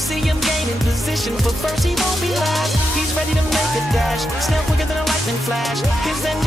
him gaining position, but first he won't be last. He's ready to make a dash, snail quicker than a lightning flash. His engine's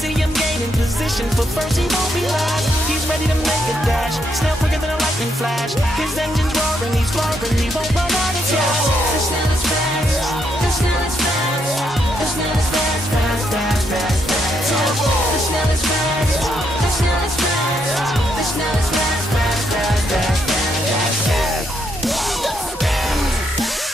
see him gaining position, but first he won't be last. He's ready to make a dash. Snail quicker than a lightning flash. His engine's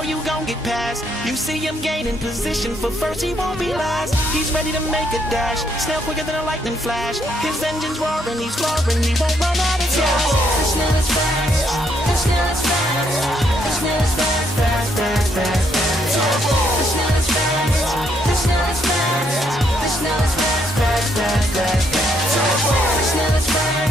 how you gon' get past. You see him gaining position for first, he won't be last. He's ready to make a dash, snail quicker than a lightning flash. His engine's roaring, he's roaring, he won't run out of gas. The snail is fast, the snail is fast.